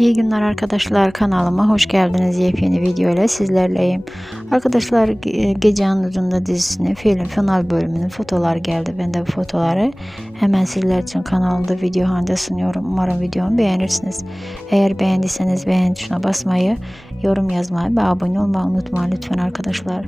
İyi günler arkadaşlar kanalıma hoş geldiniz yepyeni video ile sizlerleyim. Arkadaşlar Ge- Gece Anadolu'da dizisinin film final bölümünün fotolar geldi. Ben de bu fotoları hemen sizler için kanalımda video halinde sunuyorum. Umarım videomu beğenirsiniz. Eğer beğendiyseniz beğen tuşuna basmayı, yorum yazmayı ve abone olmayı unutmayın lütfen arkadaşlar.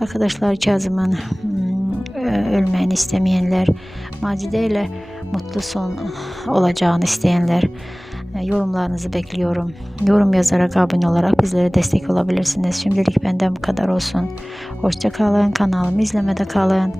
Arkadaşlar Kazım'ın hmm, e, ölmeyeni istemeyenler, Macide ile mutlu son olacağını isteyenler e, yorumlarınızı bekliyorum. Yorum yazarak abone olarak bizlere destek olabilirsiniz. Şimdilik benden bu kadar olsun. Hoşça kalın. Kanalımı izlemede kalın.